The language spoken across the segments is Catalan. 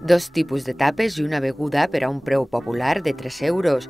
Dos tipus de tapes i una beguda per a un preu popular de 3 euros.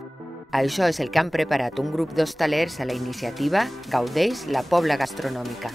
Això és el que han preparat un grup d'hostalers a la iniciativa Gaudeix la Pobla Gastronòmica.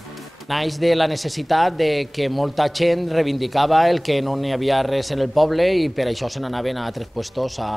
Naix de la necessitat de que molta gent reivindicava el que no n'hi havia res en el poble i per això se n'anaven a altres puestos a,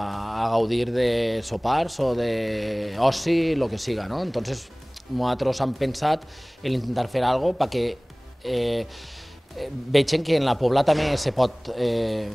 a gaudir de sopars o d'oci, el que siga. No? Entonces, nosaltres hem pensat en intentar fer alguna cosa perquè eh, vegin que en la Pobla també se pot eh,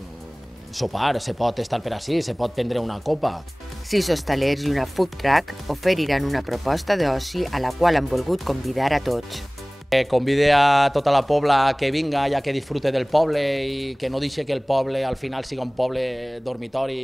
sopar, se pot estar per així, se pot prendre una copa. Sis hostalers i una food truck oferiran una proposta d'oci a la qual han volgut convidar a tots. Eh, convide a tota la pobla que vinga, ja que disfrute del poble i que no deixi que el poble al final siga un poble dormitori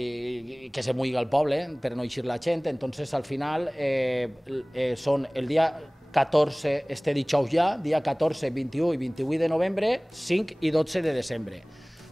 i que se muiga el poble per no eixir la gent. Entonces, al final, eh, eh, són el dia 14, este dijous ja, dia 14, 21 i 28 de novembre, 5 i 12 de desembre.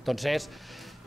Entonces,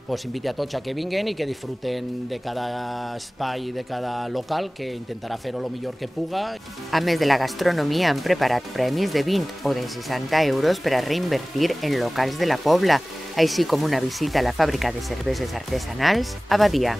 pues invite a tots a que vinguen i que disfruten de cada espai, de cada local, que intentarà fer-ho el millor que puga. A més de la gastronomia, han preparat premis de 20 o de 60 euros per a reinvertir en locals de la Pobla, així com una visita a la fàbrica de cerveses artesanals a Badia.